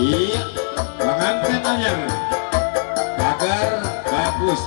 Iya, pengantin anyar agar bagus,